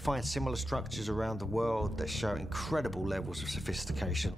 You find similar structures around the world that show incredible levels of sophistication.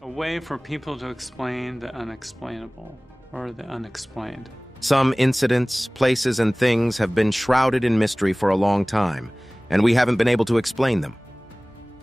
A way for people to explain the unexplainable or the unexplained. Some incidents, places, and things have been shrouded in mystery for a long time, and we haven't been able to explain them.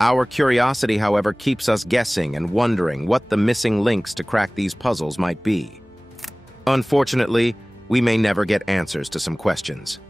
Our curiosity, however, keeps us guessing and wondering what the missing links to crack these puzzles might be. Unfortunately, we may never get answers to some questions.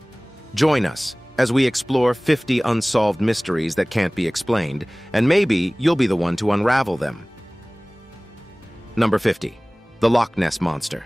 Join us as we explore 50 unsolved mysteries that can't be explained, and maybe you'll be the one to unravel them. Number 50. The Loch Ness Monster.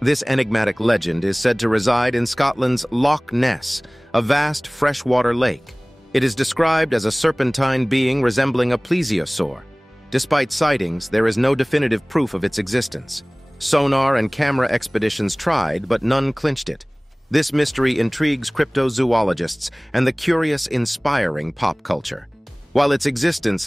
This enigmatic legend is said to reside in Scotland's Loch Ness, a vast freshwater lake. It is described as a serpentine being resembling a plesiosaur. Despite sightings, there is no definitive proof of its existence. Sonar and camera expeditions tried, but none clinched it. This mystery intrigues cryptozoologists and the curious, inspiring pop culture. While its existence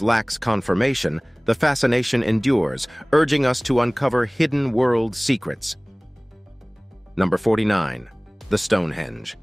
lacks confirmation, the fascination endures, urging us to uncover hidden world secrets. Number 49. The Stonehenge.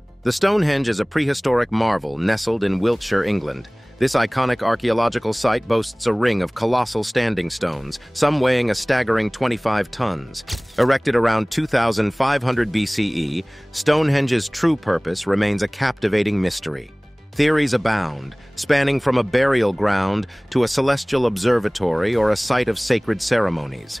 The Stonehenge is a prehistoric marvel nestled in Wiltshire, England. This iconic archaeological site boasts a ring of colossal standing stones, some weighing a staggering 25 tons. Erected around 2500 BCE, Stonehenge's true purpose remains a captivating mystery. Theories abound, spanning from a burial ground to a celestial observatory or a site of sacred ceremonies.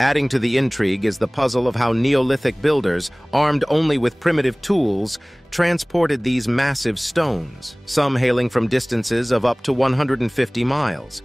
Adding to the intrigue is the puzzle of how Neolithic builders, armed only with primitive tools, transported these massive stones, some hailing from distances of up to 150 miles.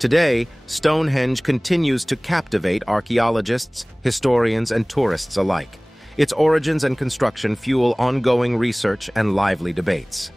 Today, Stonehenge continues to captivate archaeologists, historians, and tourists alike. Its origins and construction fuel ongoing research and lively debates.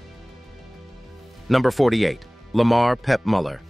Number 48. Lamar Pep Muller.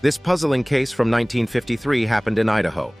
This puzzling case from 1953 happened in Idaho.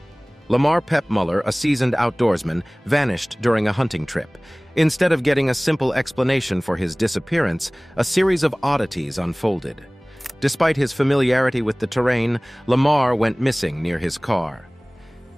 Lamar Pep Muller, a seasoned outdoorsman, vanished during a hunting trip. Instead of getting a simple explanation for his disappearance, a series of oddities unfolded. Despite his familiarity with the terrain, Lamar went missing near his car.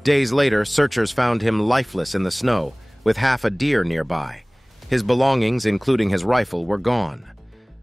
Days later, searchers found him lifeless in the snow, with half a deer nearby. His belongings, including his rifle, were gone.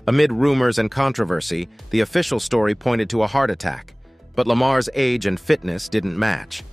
Amid rumors and controversy, the official story pointed to a heart attack, but Lamar's age and fitness didn't match.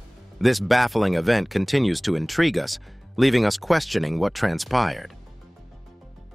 This baffling event continues to intrigue us, leaving us questioning what transpired.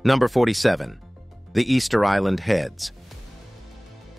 Number 47. The Easter Island Heads.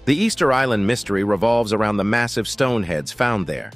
The Easter Island mystery revolves around the massive stone heads found there.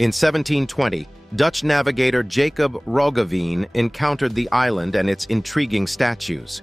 In 1720, Dutch navigator Jacob Roggeveen encountered the island and its intriguing statues.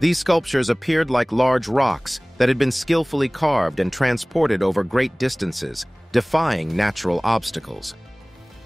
These sculptures appeared like large rocks that had been skillfully carved and transported over great distances, defying natural obstacles.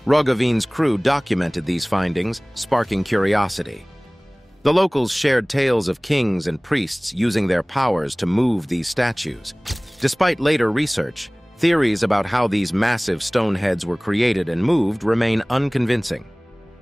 Roggeveen's crew documented these findings, sparking curiosity. The locals shared tales of kings and priests using their powers to move these statues. Despite later research, theories about how these massive stone heads were created and moved remain unconvincing.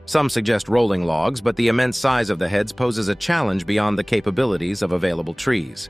Some suggest rolling logs, but the immense size of the heads poses a challenge beyond the capabilities of available trees.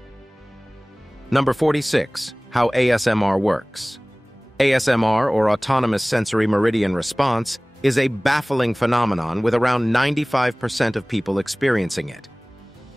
Number 46. How ASMR works. ASMR, or Autonomous Sensory Meridian Response, is a baffling phenomenon with around 95% of people experiencing it.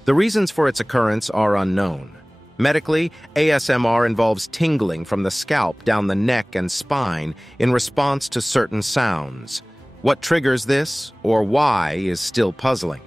The reasons for its occurrence are unknown. Medically, ASMR involves tingling from the scalp down the neck and spine in response to certain sounds. What triggers this, or why, is still puzzling.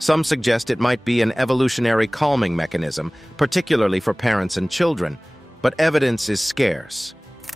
Some suggest it might be an evolutionary calming mechanism, particularly for parents and children, but evidence is scarce.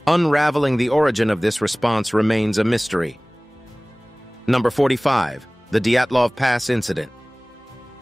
Unraveling the origin of this response remains a mystery. Number 45. The Dyatlov Pass Incident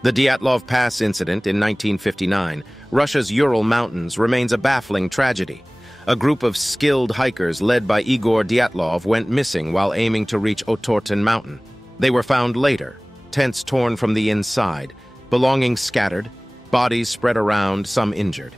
The Dyatlov Pass Incident in 1959, Russia's Ural Mountains, remains a baffling tragedy. A group of skilled hikers led by Igor Dyatlov went missing while aiming to reach Otorten Mountain. They were found later, tents torn from the inside, belongings scattered, bodies spread around, some injured.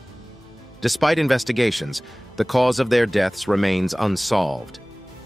Despite investigations, the cause of their deaths remains unsolved.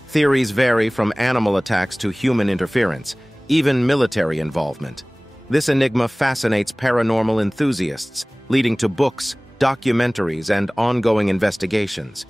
Theories vary from animal attacks to human interference, even military involvement. This enigma fascinates paranormal enthusiasts, leading to books, documentaries, and ongoing investigations.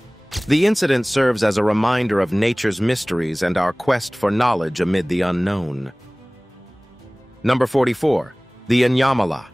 The incident serves as a reminder of nature's mysteries and our quest for knowledge amid the unknown. Number 44. The Inyamala.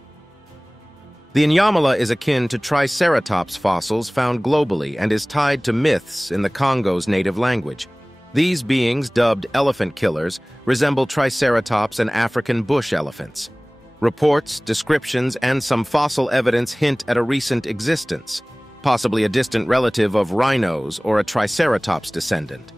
The Inyamala is akin to Triceratops fossils found globally and is tied to myths in the Congo's native language. These beings, dubbed elephant killers, resemble Triceratops and African bush elephants. Reports, descriptions, and some fossil evidence hint at a recent existence, possibly a distant relative of rhinos or a Triceratops descendant.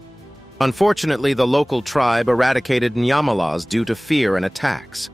Unfortunately, the local tribe eradicated Nyamalas due to fear and attacks.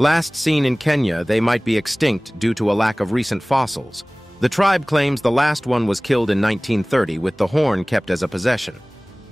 Last seen in Kenya, they might be extinct due to a lack of recent fossils. The tribe claims the last one was killed in 1930 with the horn kept as a possession.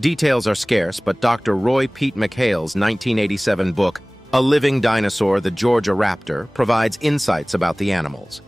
Details are scarce, but Dr. Roy Pete Mackal's 1987 book, A Living Dinosaur, the Georgia Raptor, provides insights about the animals.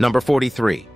Number 43.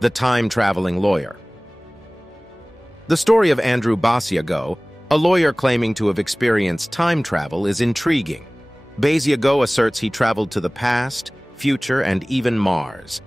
The Time-Traveling Lawyer The story of Andrew Basiago, a lawyer claiming to have experienced time travel, is intriguing. Basiago asserts he traveled to the past, future, and even Mars.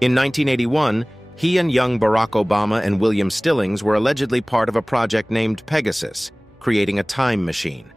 In 1981, he and young Barack Obama and William Stillings were allegedly part of a project named Pegasus, creating a time machine.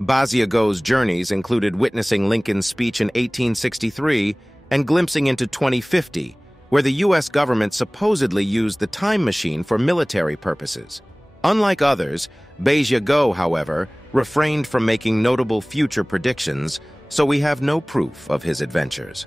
Basiago's journeys included witnessing Lincoln's speech in 1863 and glimpsing into 2050, where the U.S. government supposedly used the time machine for military purposes. Unlike others, Basiago, however, refrained from making notable future predictions, so we have no proof of his adventures.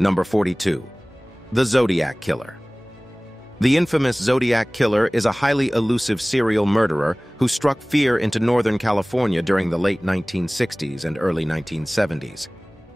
Number 42. The Zodiac Killer The infamous Zodiac Killer is a highly elusive serial murderer who struck fear into Northern California during the late 1960s and early 1970s.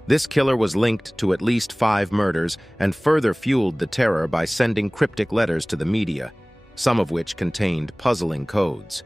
This killer was linked to at least five murders and further fueled the terror by sending cryptic letters to the media, some of which contained puzzling codes.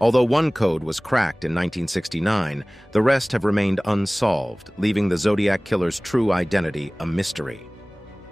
Although one code was cracked in 1969, the rest have remained unsolved, leaving the Zodiac Killer's true identity a mystery.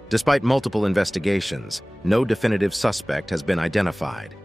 Despite multiple investigations, no definitive suspect has been identified.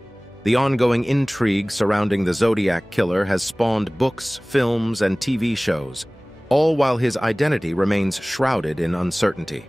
The ongoing intrigue surrounding the Zodiac Killer has spawned books, films, and TV shows, all while his identity remains shrouded in uncertainty.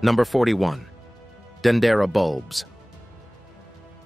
Number 41. Dendera Bulbs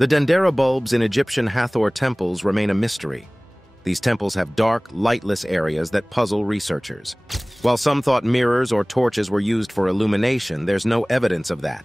the Dendera bulbs in Egyptian Hathor temples remain a mystery. These temples have dark, lightless areas that puzzle researchers. While some thought mirrors or torches were used for illumination, there's no evidence of that.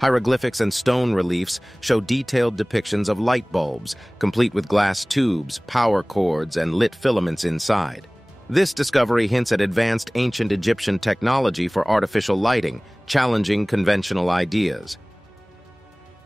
Hieroglyphics and stone reliefs show detailed depictions of light bulbs, complete with glass tubes, power cords, and lit filaments inside. This discovery hints at advanced ancient Egyptian technology for artificial lighting, challenging conventional ideas.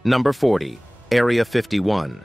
Number 40. Area 51.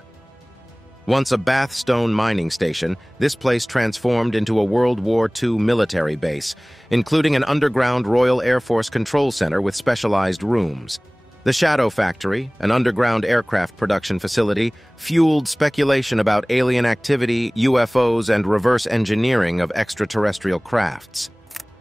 Once a Bathstone mining station, this place transformed into a World War II military base, including an underground Royal Air Force control center with specialized rooms. The Shadow Factory, an underground aircraft production facility, fueled speculation about alien activity, UFOs, and reverse engineering of extraterrestrial crafts.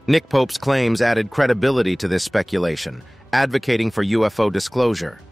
Nick Pope's claims added credibility to this speculation, advocating for UFO disclosure.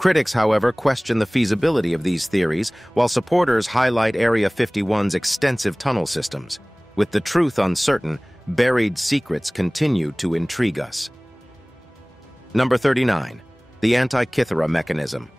Critics, however, question the feasibility of these theories, while supporters highlight Area 51's extensive tunnel systems. With the truth uncertain, buried secrets continue to intrigue us. Number 39. The Antikythera Mechanism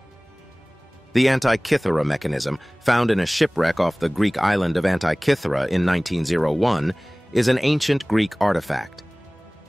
The Antikythera mechanism, found in a shipwreck off the Greek island of Antikythera in 1901, is an ancient Greek artifact.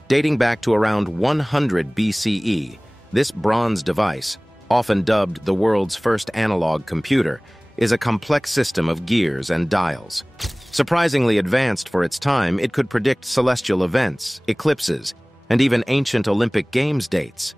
Dating back to around 100 BCE, this bronze device, often dubbed the world's first analog computer, is a complex system of gears and dials. Surprisingly advanced for its time, it could predict celestial events, eclipses, and even ancient Olympic Games dates.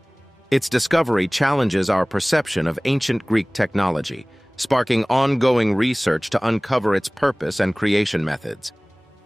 Its discovery challenges our perception of ancient Greek technology, sparking ongoing research to uncover its purpose and creation methods.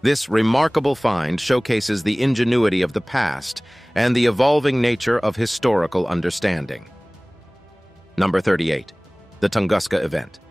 This remarkable find showcases the ingenuity of the past and the evolving nature of historical understanding. Number 38. The Tunguska Event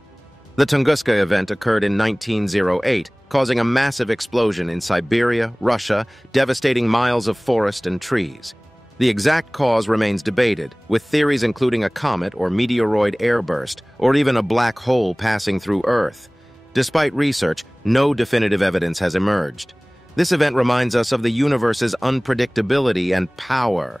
The Tunguska event occurred in 1908, causing a massive explosion in Siberia, Russia, devastating miles of forest and trees. The exact cause remains debated, with theories including a comet or meteoroid airburst, or even a black hole passing through Earth. Despite research, no definitive evidence has emerged. This event reminds us of the universe's unpredictability and power.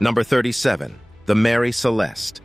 Number 37 the Mary Celeste.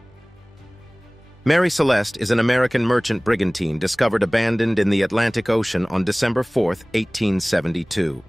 Mary Celeste is an American merchant brigantine discovered abandoned in the Atlantic Ocean on December 4, 1872.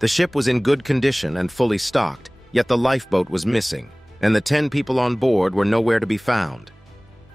The ship was in good condition and fully stocked, yet the lifeboat was missing, and the ten people on board were nowhere to be found.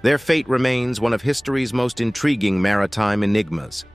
Their fate remains one of history's most intriguing maritime enigmas.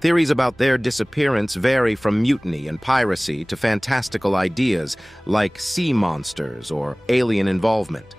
Theories about their disappearance vary from mutiny and piracy to fantastical ideas like sea monsters or alien involvement.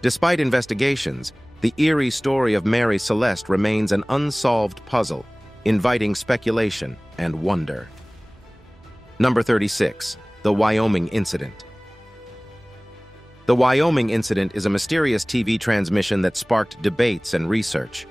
Despite investigations, the eerie story of Mary Celeste remains an unsolved puzzle, inviting speculation and wonder. Number 36. The Wyoming Incident The Wyoming Incident is a mysterious TV transmission that sparked debates and research.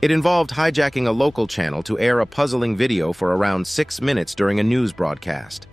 It involved hijacking a local channel to air a puzzling video for around six minutes during a news broadcast.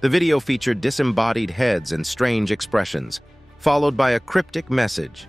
The video featured disembodied heads and strange expressions, followed by a cryptic message.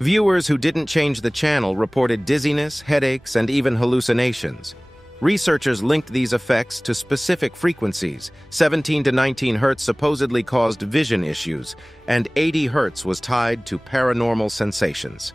Viewers who didn't change the channel reported dizziness, headaches, and even hallucinations. Researchers linked these effects to specific frequencies. 17 to 19 hertz supposedly caused vision issues, and 80 hertz was tied to paranormal sensations.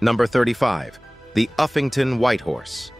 Number 35. The Uffington White Horse.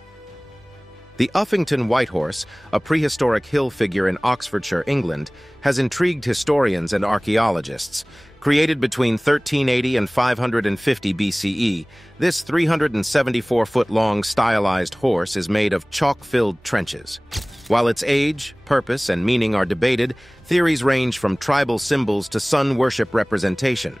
The Uffington White Horse, a prehistoric hill figure in Oxfordshire, England, has intrigued historians and archaeologists. Created between 1380 and 550 BCE, this 374-foot-long stylized horse is made of chalk-filled trenches. While its age, purpose, and meaning are debated, theories range from tribal symbols to sun worship representation.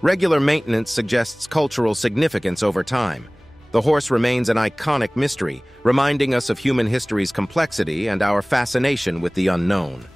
Regular maintenance suggests cultural significance over time. The horse remains an iconic mystery, reminding us of human history's complexity and our fascination with the unknown.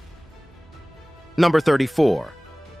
Number 34.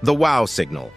The WOW Signal.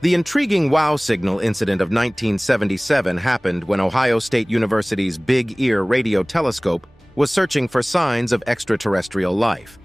The intriguing WOW Signal incident of 1977 happened when Ohio State University's Big Ear radio telescope was searching for signs of extraterrestrial life.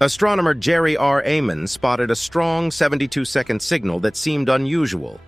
Astronomer Jerry R. Ehman spotted a strong 72-second signal that seemed unusual,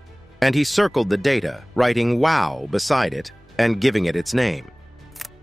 and he circled the data, writing WOW beside it and giving it its name.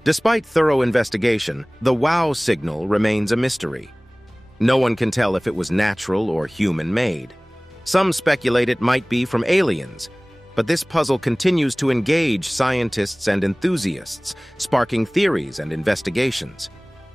Despite thorough investigation, the WOW signal remains a mystery. No one can tell if it was natural or human-made. Some speculate it might be from aliens, but this puzzle continues to engage scientists and enthusiasts, sparking theories and investigations.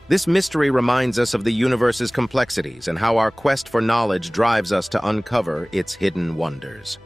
This mystery reminds us of the universe's complexities and how our quest for knowledge drives us to uncover its hidden wonders.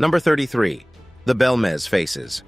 Number 33. The Belmez Faces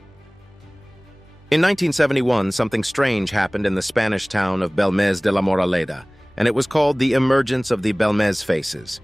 In 1971, something strange happened in the Spanish town of Belmez de la Moraleda, and it was called the emergence of the Belmez Faces.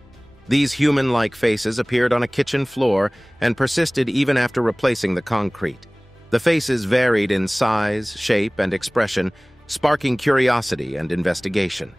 These human-like faces appeared on a kitchen floor and persisted even after replacing the concrete. The faces varied in size, shape, and expression, sparking curiosity and investigation.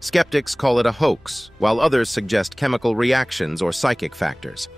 Skeptics call it a hoax, while others suggest chemical reactions or psychic factors.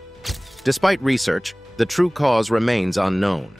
Despite research, the true cause remains unknown.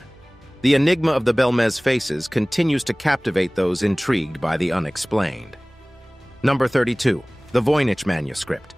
The enigma of the Belmez faces continues to captivate those intrigued by the unexplained. Number 32. The Voynich Manuscript.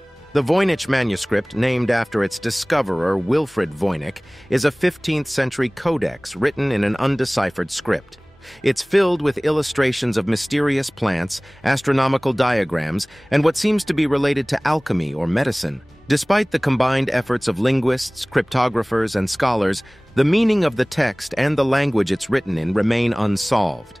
The Voynich manuscript, named after its discoverer Wilfrid Voynich, is a 15th century codex written in an undeciphered script. It's filled with illustrations of mysterious plants, astronomical diagrams, and what seems to be related to alchemy or medicine. Despite the combined efforts of linguists, cryptographers, and scholars, the meaning of the text and the language it's written in remain unsolved.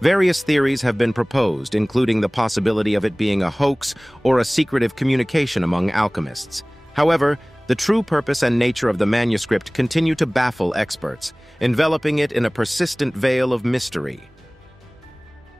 Various theories have been proposed, including the possibility of it being a hoax or a secretive communication among alchemists. However, the true purpose and nature of the manuscript continue to baffle experts, enveloping it in a persistent veil of mystery.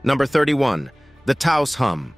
Number 31. The Taos Hum.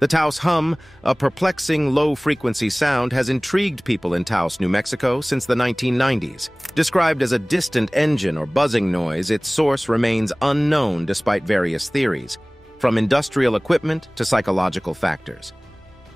The Taos hum, a perplexing low-frequency sound, has intrigued people in Taos, New Mexico since the 1990s. Described as a distant engine or buzzing noise, its source remains unknown despite various theories, from industrial equipment to psychological factors.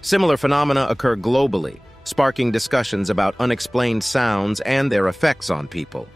Similar phenomena occur globally, sparking discussions about unexplained sounds and their effects on people.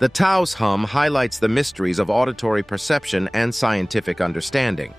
The Taos hum highlights the mysteries of auditory perception and scientific understanding.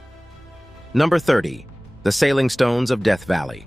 Number 30. The Sailing Stones of Death Valley.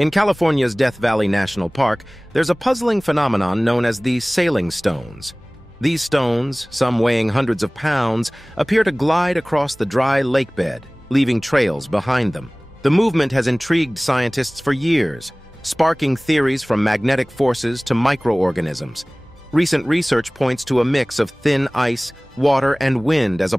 In California's Death Valley National Park, there's a puzzling phenomenon known as the sailing stones. These stones, some weighing hundreds of pounds, appear to glide across the dry lake bed, leaving trails behind them. The movement has intrigued scientists for years, sparking theories from magnetic forces to microorganisms. Recent research points to a mix of thin ice, water, and wind as a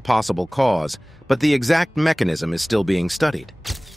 possible cause, but the exact mechanism is still being studied.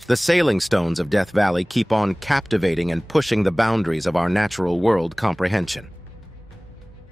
The sailing stones of Death Valley keep on captivating and pushing the boundaries of our natural world comprehension.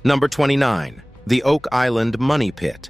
Number 29. The Oak Island Money Pit.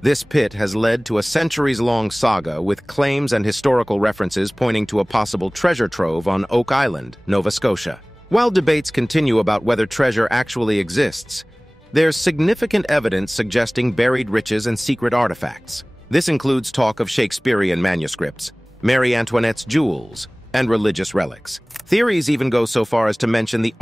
This pit has led to a centuries-long saga with claims and historical references pointing to a possible treasure trove on Oak Island, Nova Scotia. While debates continue about whether treasure actually exists, there's significant evidence suggesting buried riches and secret artifacts. This includes talk of Shakespearean manuscripts, Marie Antoinette's jewels, and religious relics. Theories even go so far as to mention the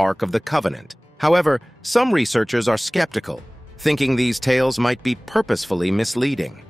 Ark of the Covenant. However, some researchers are skeptical, thinking these tales might be purposefully misleading.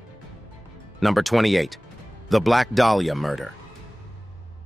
Number 28. The Black Dahlia Murder.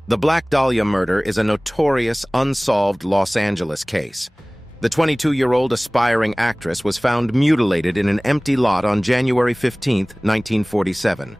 The Black Dahlia murder is a notorious, unsolved Los Angeles case. The 22-year-old aspiring actress was found mutilated in an empty lot on January 15, 1947.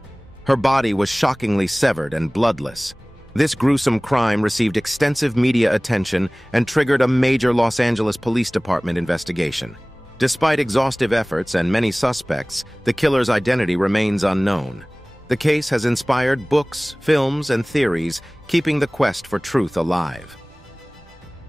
Her body was shockingly severed and bloodless. This gruesome crime received extensive media attention and triggered a major Los Angeles Police Department investigation. Despite exhaustive efforts and many suspects, the killer's identity remains unknown. The case has inspired books, films, and theories, keeping the quest for truth alive.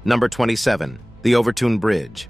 Number 27. The Overtoun Bridge.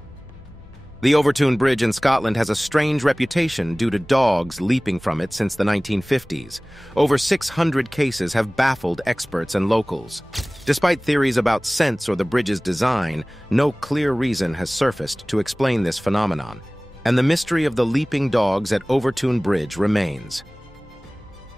The Overtoun Bridge in Scotland has a strange reputation due to dogs leaping from it since the 1950s. Over 600 cases have baffled experts and locals. Despite theories about sense or the bridge's design, no clear reason has surfaced to explain this phenomenon. And the mystery of the leaping dogs at Overtoun Bridge remains.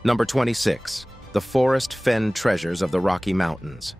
Number 26. The Forrest Fenn Treasures of the Rocky Mountains.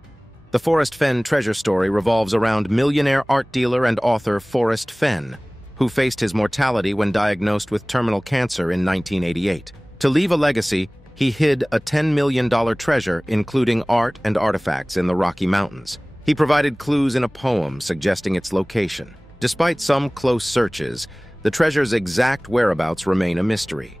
The Forrest Fenn treasure story revolves around millionaire art dealer and author Forrest Fenn, who faced his mortality when diagnosed with terminal cancer in 1988. To leave a legacy, he hid a $10 million treasure, including art and artifacts in the Rocky Mountains. He provided clues in a poem suggesting its location. Despite some close searches, the treasure's exact whereabouts remain a mystery.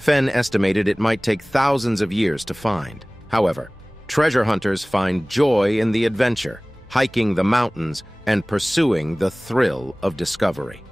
Fenn estimated it might take thousands of years to find. However, treasure hunters find joy in the adventure, hiking the mountains and pursuing the thrill of discovery.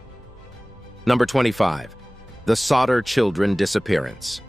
Number 25. The Sodder Children Disappearance.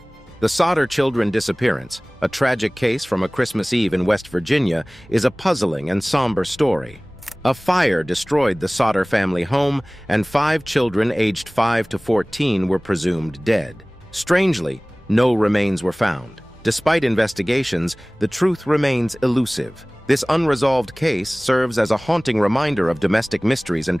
The Sodder children disappearance, a tragic case from a Christmas Eve in West Virginia, is a puzzling and somber story. A fire destroyed the Sodder family home, and five children aged 5 to 14 were presumed dead. Strangely, no remains were found. Despite investigations, the truth remains elusive. This unresolved case serves as a haunting reminder of domestic mysteries and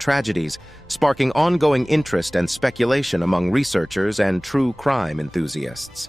tragedies, sparking ongoing interest and speculation among researchers and true crime enthusiasts.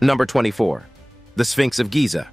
Number 24. The Sphinx of Giza.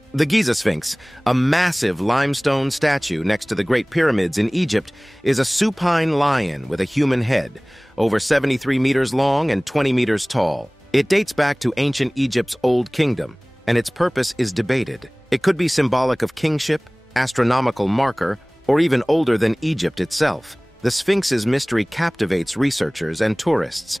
The Giza Sphinx, a massive limestone statue next to the Great Pyramids in Egypt, is a supine lion with a human head, over 73 meters long and 20 meters tall. It dates back to ancient Egypt's Old Kingdom, and its purpose is debated. It could be symbolic of kingship, astronomical marker, or even older than Egypt itself. The Sphinx's mystery captivates researchers and tourists,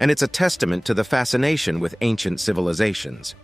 and it's a testament to the fascination with ancient civilizations.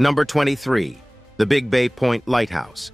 Number 23. The Big Bay Point Lighthouse.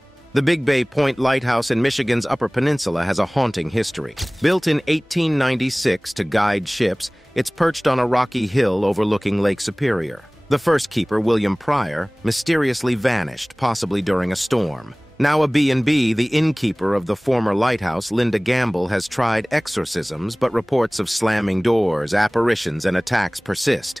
The Big Bay Point Lighthouse in Michigan's Upper Peninsula has a haunting history. Built in 1896 to guide ships, it's perched on a rocky hill overlooking Lake Superior. The first keeper, William Pryor, mysteriously vanished, possibly during a storm. Now a B&B, the innkeeper of the former lighthouse, Linda Gamble, has tried exorcisms, but reports of slamming doors, apparitions, and attacks persist,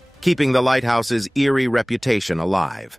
keeping the lighthouse's eerie reputation alive.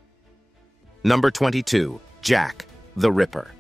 Number 22. Jack the Ripper.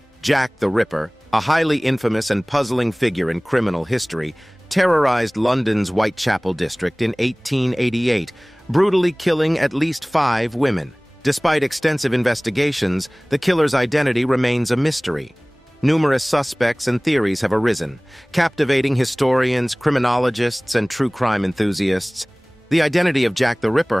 Jack the Ripper, a highly infamous and puzzling figure in criminal history, terrorized London's Whitechapel district in 1888, brutally killing at least five women. Despite extensive investigations, the killer's identity remains a mystery. Numerous suspects and theories have arisen, captivating historians, criminologists, and true crime enthusiasts. The identity of Jack the Ripper,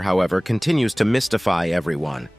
however, continues to mystify everyone.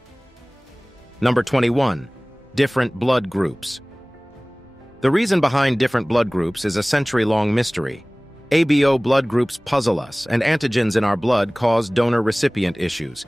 Number 21 different blood groups. The reason behind different blood groups is a century-long mystery. ABO blood groups puzzle us, and antigens in our blood cause donor-recipient issues.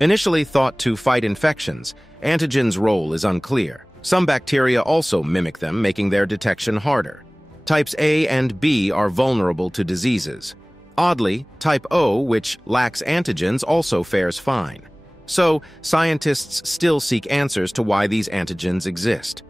Initially thought to fight infections, antigens' role is unclear. Some bacteria also mimic them, making their detection harder. Types A and B are vulnerable to diseases. Oddly, type O, which lacks antigens, also fares fine. So, scientists still seek answers to why these antigens exist.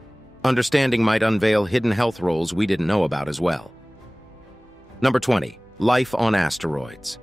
Understanding might unveil hidden health roles we didn't know about as well. Number 20. Life on asteroids.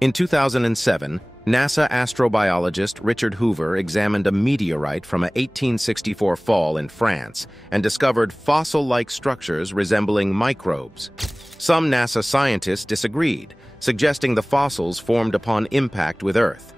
In 2007, NASA astrobiologist Richard Hoover examined a meteorite from a 1864 fall in France and discovered fossil-like structures resembling microbes. Some NASA scientists disagreed, suggesting the fossils formed upon impact with Earth.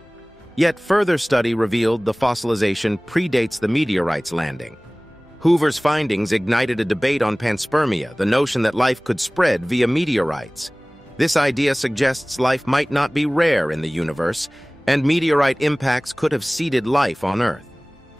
Yet further study revealed the fossilization predates the meteorite's landing. Hoover's findings ignited a debate on panspermia, the notion that life could spread via meteorites. This idea suggests life might not be rare in the universe, and meteorite impacts could have seeded life on Earth.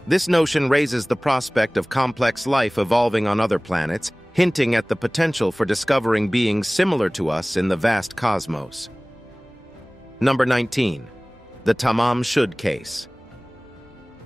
This notion raises the prospect of complex life evolving on other planets, hinting at the potential for discovering beings similar to us in the vast cosmos. Number 19. The Tamam Shud Case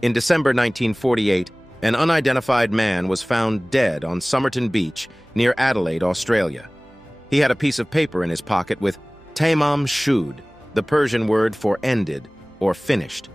In December 1948, an unidentified man was found dead on Somerton Beach near Adelaide, Australia. He had a piece of paper in his pocket with Tamam Shud, the Persian word for ended or finished.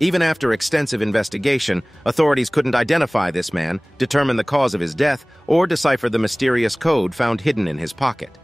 Even after extensive investigation, authorities couldn't identify this man, determine the cause of his death, or decipher the mysterious code found hidden in his pocket.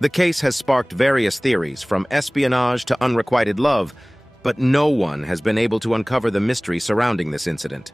The case has sparked various theories, from espionage to unrequited love, but no one has been able to uncover the mystery surrounding this incident.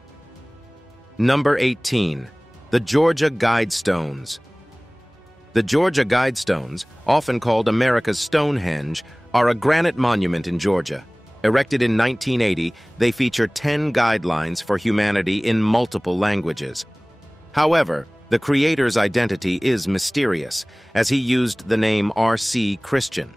Number 18. The Georgia Guidestones. The Georgia Guidestones, often called America's Stonehenge, are a granite monument in Georgia. Erected in 1980, they feature 10 guidelines for humanity in multiple languages. However, the creator's identity is mysterious, as he used the name R.C. Christian.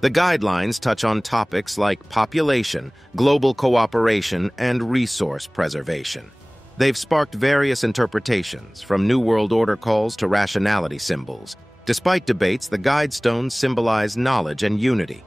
The guidelines touch on topics like population, global cooperation, and resource preservation. They've sparked various interpretations, from New World Order calls to rationality symbols. Despite debates, the Guidestones symbolize knowledge and unity.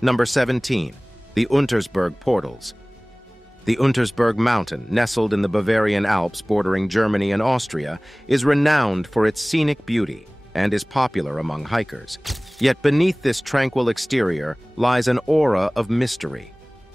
Number 17. The Untersberg Portals. The Untersberg Mountain, nestled in the Bavarian Alps bordering Germany and Austria, is renowned for its scenic beauty and is popular among hikers. Yet beneath this tranquil exterior lies an aura of mystery.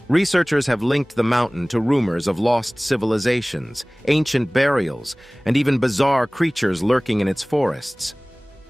Researchers have linked the mountain to rumors of lost civilizations, ancient burials, and even bizarre creatures lurking in its forests.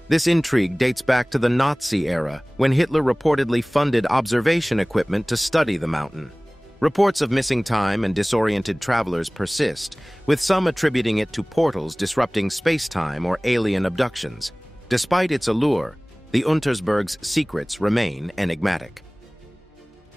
This intrigue dates back to the Nazi era, when Hitler reportedly funded observation equipment to study the mountain. Reports of missing time and disoriented travelers persist, with some attributing it to portals disrupting space-time or alien abductions. Despite its allure, the Untersberg's secrets remain enigmatic.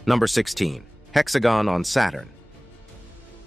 Number 16. Hexagon on Saturn.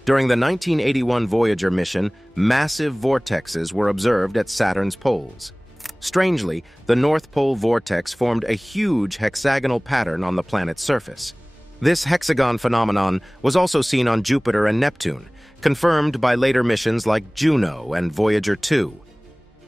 During the 1981 Voyager mission, massive vortexes were observed at Saturn's poles. Strangely, the North Pole vortex formed a huge hexagonal pattern on the planet's surface. This hexagon phenomenon was also seen on Jupiter and Neptune, confirmed by later missions like Juno and Voyager 2.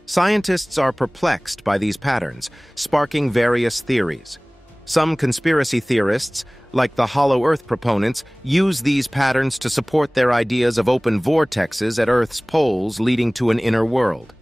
Scientists are perplexed by these patterns, sparking various theories. Some conspiracy theorists, like the Hollow Earth proponents, use these patterns to support their ideas of open vortexes at Earth's poles leading to an inner world.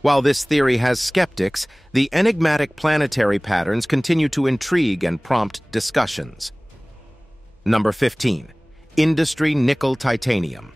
While this theory has skeptics, the enigmatic planetary patterns continue to intrigue and prompt discussions. Number 15. Industry Nickel Titanium.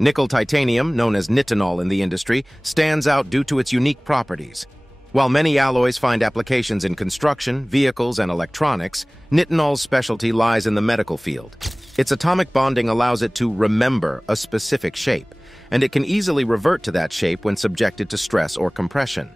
Nickel titanium, known as nitinol in the industry, stands out due to its unique properties. While many alloys find applications in construction, vehicles, and electronics, nitinol's specialty lies in the medical field. Its atomic bonding allows it to remember a specific shape, and it can easily revert to that shape when subjected to stress or compression.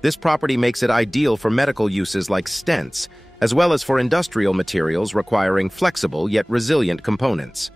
This property makes it ideal for medical uses like stents, as well as for industrial materials requiring flexible yet resilient components.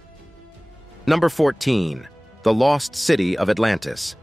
Number 14. The Lost City of Atlantis.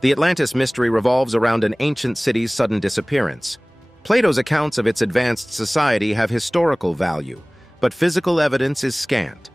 The Atlantis mystery revolves around an ancient city's sudden disappearance. Plato's accounts of its advanced society have historical value, but physical evidence is scant.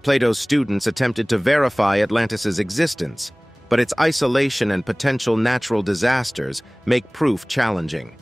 Plato's students attempted to verify Atlantis's existence, but its isolation and potential natural disasters make proof challenging.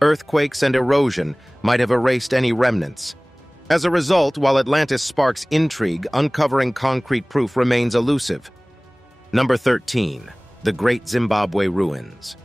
Earthquakes and erosion might have erased any remnants. As a result, while Atlantis sparks intrigue, uncovering concrete proof remains elusive. Number 13. The Great Zimbabwe Ruins.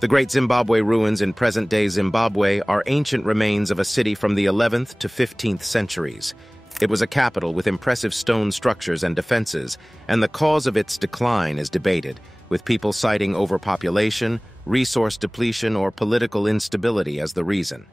The Great Zimbabwe Ruins in present-day Zimbabwe are ancient remains of a city from the 11th to 15th centuries. It was a capital with impressive stone structures and defenses, and the cause of its decline is debated, with people citing overpopulation, resource depletion, or political instability as the reason.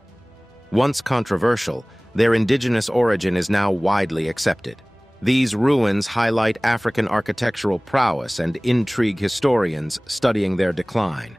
Once controversial, their indigenous origin is now widely accepted. These ruins highlight African architectural prowess and intrigue historians studying their decline.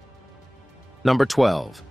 Number 12.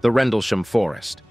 The Rendlesham Forest.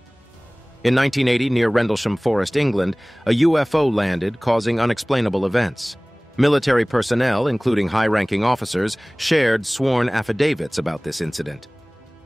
In 1980, near Rendlesham Forest, England, a UFO landed, causing unexplainable events. Military personnel, including high-ranking officers, shared sworn affidavits about this incident.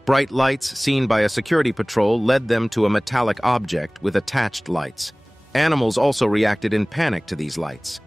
Bright lights seen by a security patrol led them to a metallic object with attached lights. Animals also reacted in panic to these lights.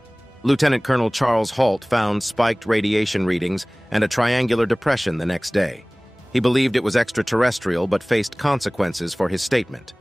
Lieutenant Colonel Charles Halt found spiked radiation readings and a triangular depression the next day. He believed it was extraterrestrial but faced consequences for his statement.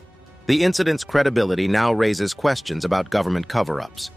The incident's credibility now raises questions about government cover-ups.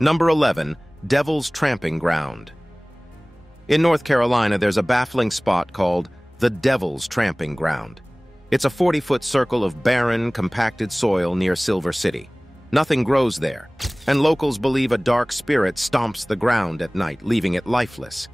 Number 11. Devil's Tramping Ground In North Carolina, there's a baffling spot called the Devil's Tramping Ground. It's a 40-foot circle of barren, compacted soil near Silver City. Nothing grows there, and locals believe a dark spirit stomps the ground at night, leaving it lifeless.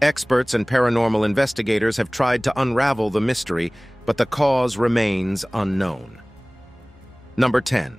Experts and paranormal investigators have tried to unravel the mystery, but the cause remains unknown. Number 10.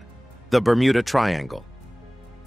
The Bermuda Triangle.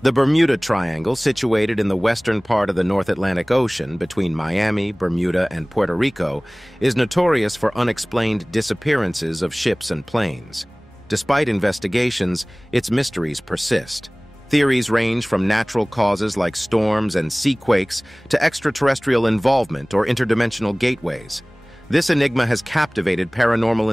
The Bermuda Triangle, situated in the western part of the North Atlantic Ocean between Miami, Bermuda, and Puerto Rico, is notorious for unexplained disappearances of ships and planes. Despite investigations, its mysteries persist. Theories range from natural causes like storms and sea quakes to extraterrestrial involvement or interdimensional gateways. This enigma has captivated paranormal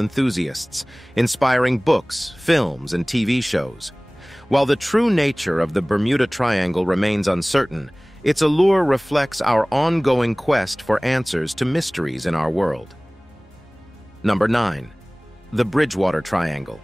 enthusiasts, inspiring books, films, and TV shows. While the true nature of the Bermuda Triangle remains uncertain, its allure reflects our ongoing quest for answers to mysteries in our world. Number 9. The Bridgewater Triangle.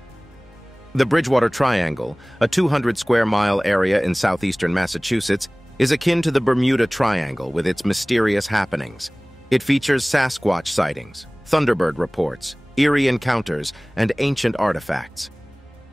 The Bridgewater Triangle, a 200 square mile area in southeastern Massachusetts, is akin to the Bermuda Triangle with its mysterious happenings. It features Sasquatch sightings, Thunderbird reports, eerie encounters, and ancient artifacts.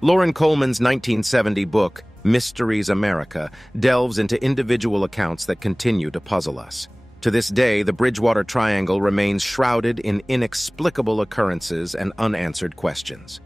Loren Coleman's 1970 book, Mysteries America, delves into individual accounts that continue to puzzle us. To this day, the Bridgewater Triangle remains shrouded in inexplicable occurrences and unanswered questions.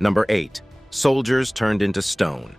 Number 8. Soldiers Turned into Stone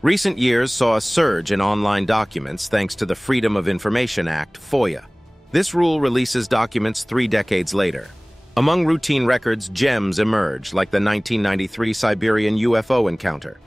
Recent years saw a surge in online documents thanks to the Freedom of Information Act, FOIA. This rule releases documents three decades later, among routine records, gems emerge, like the 1993 Siberian UFO encounter.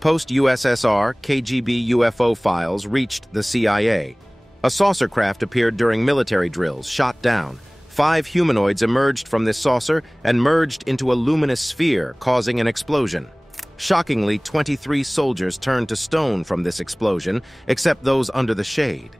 Post-USSR, KGB UFO files reached the CIA. A saucer craft appeared during military drills, shot down. Five humanoids emerged from this saucer and merged into a luminous sphere, causing an explosion. Shockingly, 23 soldiers turned to stone from this explosion, except those under the shade.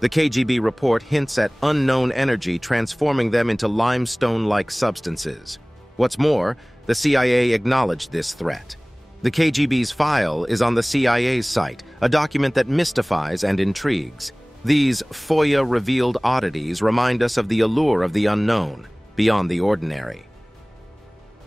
The KGB report hints at unknown energy transforming them into limestone-like substances. What's more, the CIA acknowledged this threat. The KGB's file is on the CIA's site, a document that mystifies and intrigues. These FOIA-revealed oddities remind us of the allure of the unknown, beyond the ordinary.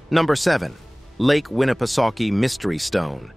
Number 7. Lake Winnipesaukee Mystery Stone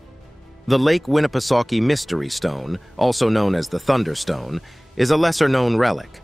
The Lake Winnipesaukee Mystery Stone, also known as the Thunderstone, is a lesser-known relic.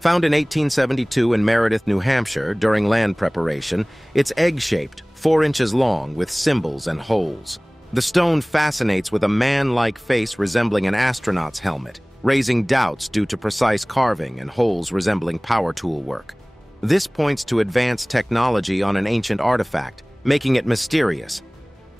Found in 1872 in Meredith, New Hampshire during land preparation, it's egg-shaped, four inches long, with symbols and holes. The stone fascinates with a man-like face resembling an astronaut's helmet, raising doubts due to precise carving and holes resembling power tool work. This points to advanced technology on an ancient artifact, making it mysterious.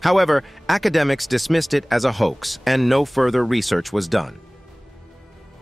However, academics dismissed it as a hoax, and no further research was done.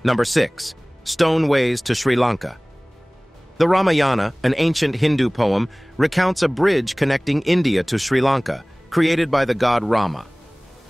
Number 6. Stone Ways to Sri Lanka. The Ramayana, an ancient Hindu poem, recounts a bridge connecting India to Sri Lanka, created by the god Rama.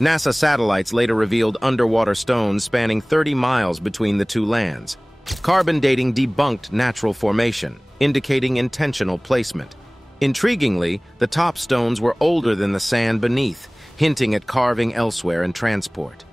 NASA satellites later revealed underwater stones spanning 30 miles between the two lands. Carbon dating debunked natural formation, indicating intentional placement. Intriguingly, the top stones were older than the sand beneath, hinting at carving elsewhere and transport.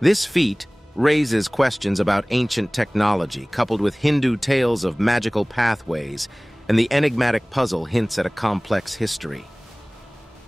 This feat raises questions about ancient technology, coupled with Hindu tales of magical pathways, and the enigmatic puzzle hints at a complex history.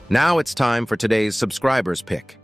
Now it's time for today's subscribers pick.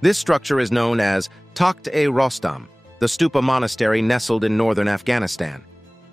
This structure is known as Takht-e-Rostam, the stupa monastery nestled in northern Afghanistan.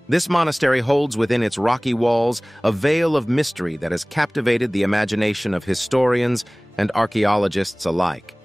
This monastery holds within its rocky walls a veil of mystery that has captivated the imagination of historians and archaeologists alike.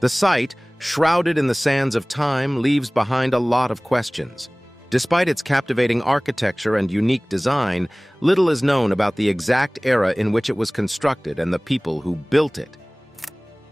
The site, shrouded in the sands of time, leaves behind a lot of questions. Despite its captivating architecture and unique design, little is known about the exact era in which it was constructed and the people who built it.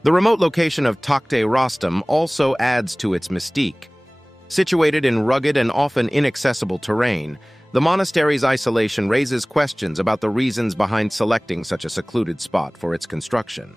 The remote location of Takht-e-Rostam also adds to its mystique. Situated in rugged and often inaccessible terrain, the monastery's isolation raises questions about the reasons behind selecting such a secluded spot for its construction.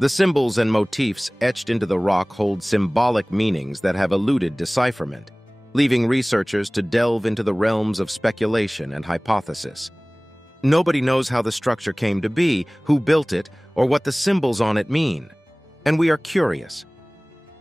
The symbols and motifs etched into the rock hold symbolic meanings that have eluded decipherment, leaving researchers to delve into the realms of speculation and hypothesis. Nobody knows how the structure came to be, who built it, or what the symbols on it mean. And we are curious,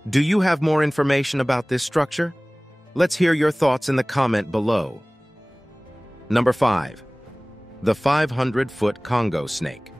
do you have more information about this structure? Let's hear your thoughts in the comment below. Number 5. The 500-foot Congo snake.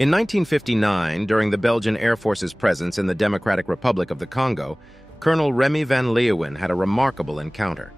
In 1959, during the Belgian Air Force's presence in the Democratic Republic of the Congo, Colonel Remy van Leeuwen had a remarkable encounter.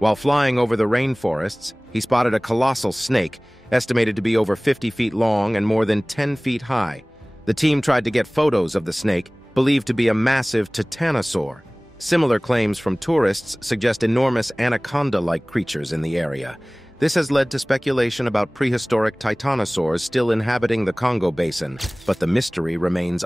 While flying over the rainforests, he spotted a colossal snake, estimated to be over 50 feet long and more than 10 feet high. The team tried to get photos of the snake, believed to be a massive titanosaur. Similar claims from tourists suggest enormous anaconda-like creatures in the area. This has led to speculation about prehistoric titanosaurs still inhabiting the Congo Basin, but the mystery remains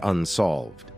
unsolved.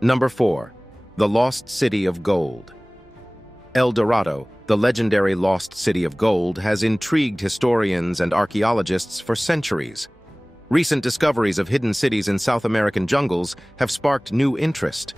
Number 4. The Lost City of Gold El Dorado, the legendary Lost City of Gold, has intrigued historians and archaeologists for centuries. Recent discoveries of hidden cities in South American jungles have sparked new interest.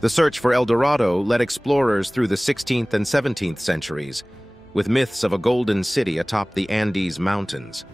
The search for El Dorado led explorers through the 16th and 17th centuries, with myths of a golden city atop the Andes Mountains.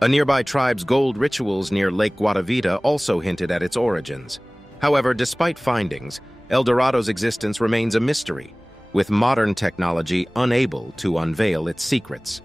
A nearby tribe's gold rituals near Lake Guatavita also hinted at its origins. However, despite findings, El Dorado's existence remains a mystery, with modern technology unable to unveil its secrets.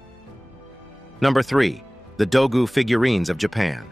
Number 3. The Dogu Figurines of Japan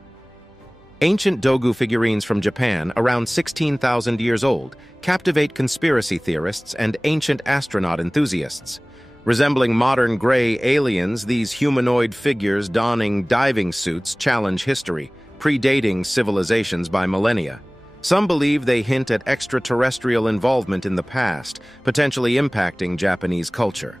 Ancient Dogu figurines from Japan, around 16,000 years old, captivate conspiracy theorists and ancient astronaut enthusiasts. Resembling modern gray aliens, these humanoid figures donning diving suits challenge history, predating civilizations by millennia. Some believe they hint at extraterrestrial involvement in the past, potentially impacting Japanese culture.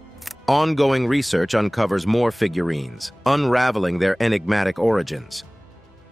Ongoing research uncovers more figurines, unraveling their enigmatic origins.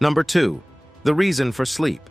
Number 2 the reason for sleep.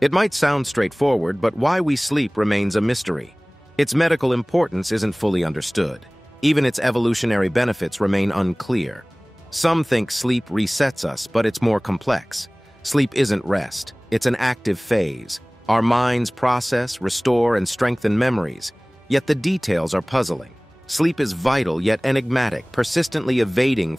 It might sound straightforward, but why we sleep remains a mystery. Its medical importance isn't fully understood. Even its evolutionary benefits remain unclear. Some think sleep resets us, but it's more complex. Sleep isn't rest. It's an active phase. Our minds process, restore, and strengthen memories. Yet the details are puzzling. Sleep is vital yet enigmatic, persistently evading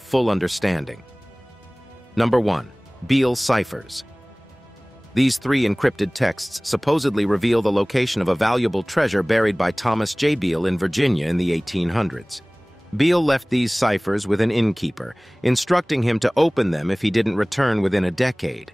full understanding. Number 1. Beale ciphers. These three encrypted texts supposedly reveal the location of a valuable treasure buried by Thomas J. Beale in Virginia in the 1800s. Beale left these ciphers with an innkeeper, instructing him to open them if he didn't return within a decade.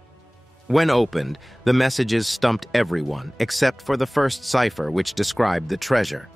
When opened, the messages stumped everyone, except for the first cipher which described the treasure.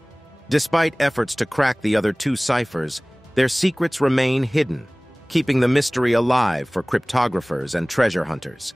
Despite efforts to crack the other two ciphers, their secrets remain hidden, keeping the mystery alive for cryptographers and treasure hunters.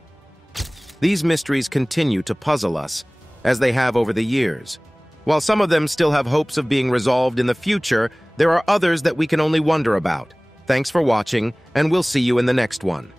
These mysteries continue to puzzle us, as they have over the years. While some of them still have hopes of being resolved in the future, there are others that we can only wonder about. Thanks for watching, and we'll see you in the next one.